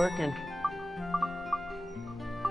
working.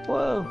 Whoa.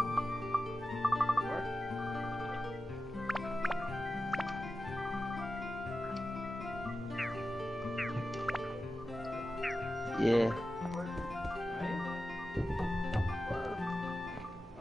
Yeah.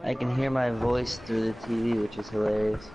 I can hear my voice through the TV, which is hilarious.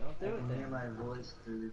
Don't do I it can then. hear the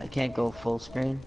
I can't go full screen.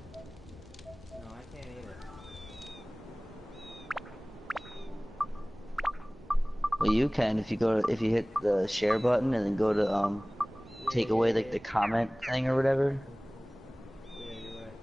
Well, you can if you go to, if you hit the share button and then go to um take away like the comment thing or whatever. Yeah, you're right.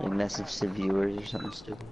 Like message to viewers or something stupid.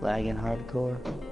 Lagging hardcore.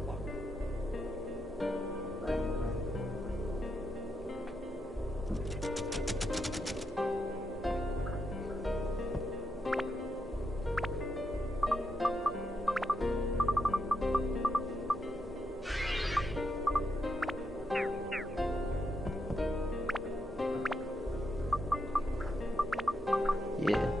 Yeah.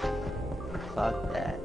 Fuck that.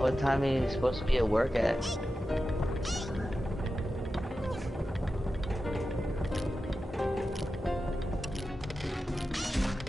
What time are you supposed to be at work at?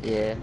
Yeah.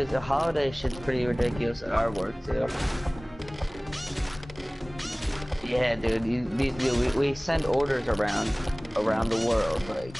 It's holiday shit's pretty ridiculous at our work too. Yeah, dude, you, we, we, send orders around around the world, like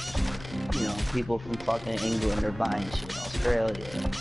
you know, people from fucking England are buying shit in Australia.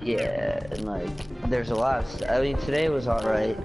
Yeah, and like there's a lot of I mean today was alright.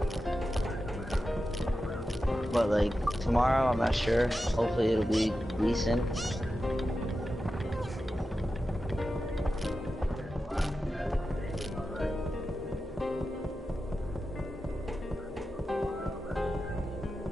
But like tomorrow I'm not sure. Hopefully it'll be decent.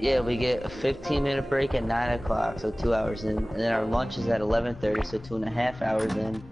Yeah, we get a 15 minute break at 9 o'clock, so two hours in. And then our lunch is at 11.30, so two and a half hours in.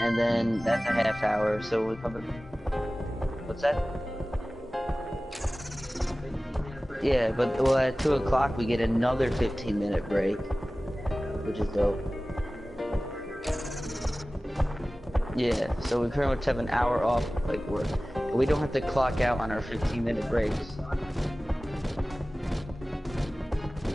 And then that's a half hour, so we come What's that? Yeah, but well, at 2 o'clock we get another 15 minute break, which is dope. Yeah, so we pretty much have an hour off, like work. We don't have to clock out on our 15 minute breaks.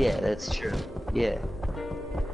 Yeah, that's true. Yeah.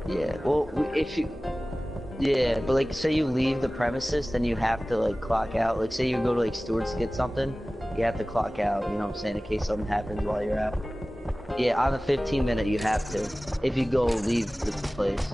Yeah. Well, if you. Yeah, but like, say you leave the premises, then you have to like clock out. Like, say you go to like Stewart's to get something, you have to clock out. You know what I'm saying? In case something happens while you're out. Yeah, on the 15 minute you have to. If you go leave the place.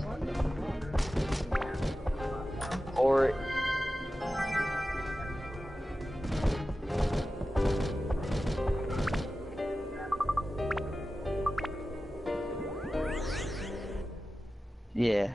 Yeah.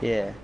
Yeah.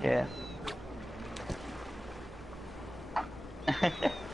yeah.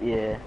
Yeah.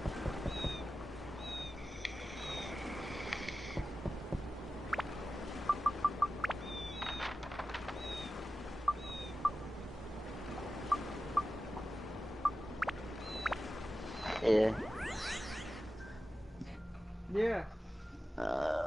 Yeah. Yeah. Uh,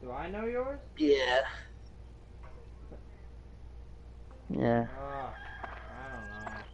Do I know yours? yeah. Yeah. Oh, I don't know.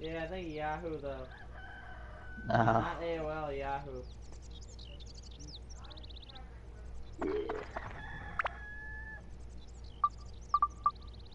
Yeah, I think Yahoo though. Uh, Not AOL, Yahoo.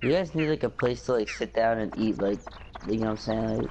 you guys need like a place to like sit down and eat like, you know what I'm saying? Like,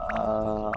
uh,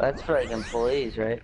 that's for like employees, right?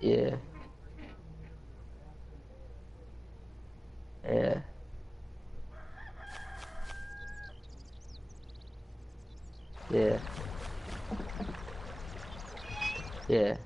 Yeah. Yeah. Yeah. Yeah.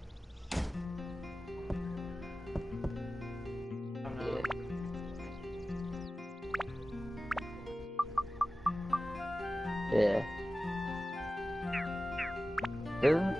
Yeah. Doesn't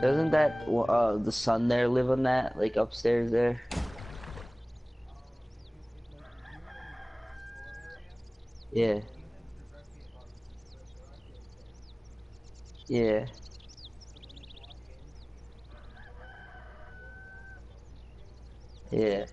doesn't that uh the son there live on that like upstairs there? Yeah. Yeah. Yeah.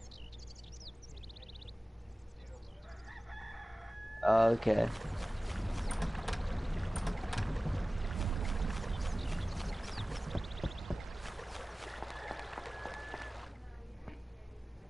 Okay.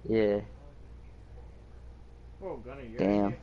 Yeah. Whoa, Gunner, you're Damn.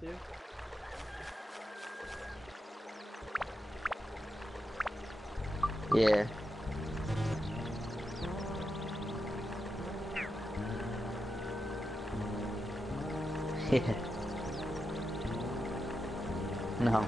Yeah. Yeah. No.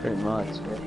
Pretty much, yeah.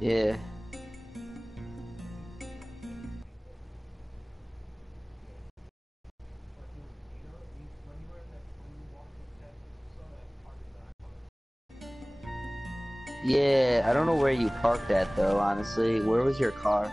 Yeah. Yeah, I don't know where you parked at though, honestly. Where was your car?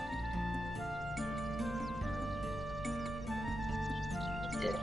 Yeah.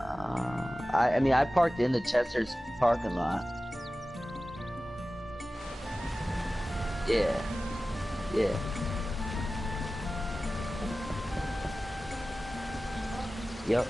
Uh, I, I mean, I parked in the Chester's parking lot. Yeah. Yeah. Yep.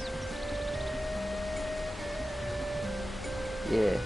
Yeah.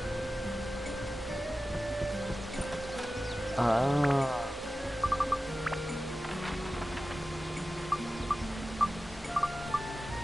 Ah.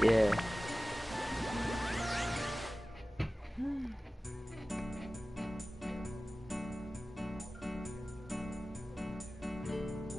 Yeah.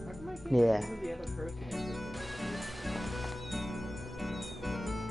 How come I can't Yeah. see who the other person is?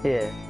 Yeah.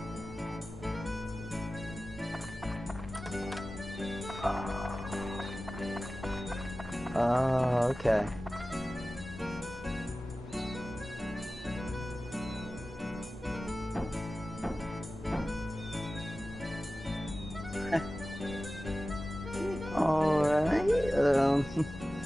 Oh, okay. Alright, um,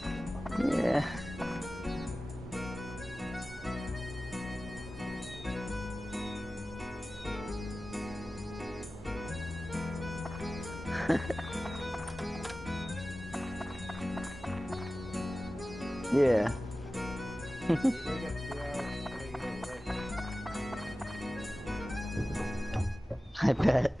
I bet.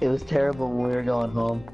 It was terrible when we were going home.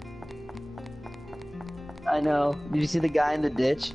I know. Did you see the guy in the ditch?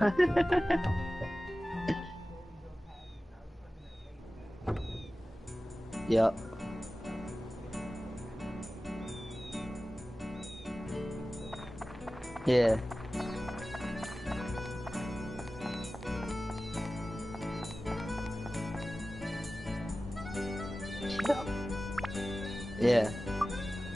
yep. Yeah. Yeah.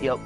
Yep.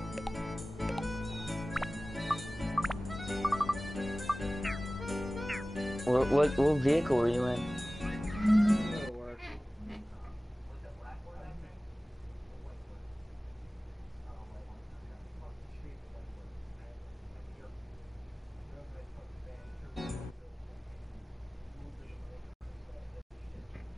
What, what what vehicle were you in?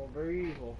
Triple, very evil.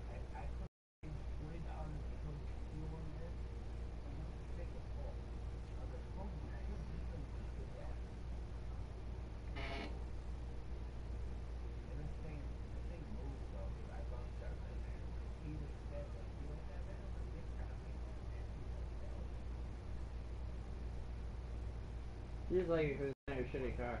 Seems like was kind a shitty car.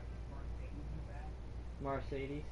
Mercedes.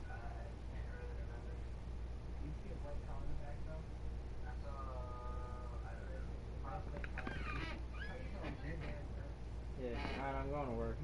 Yeah, alright, I'm going to work.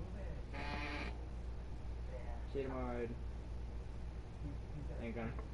See you tomorrow. Ain't gonna.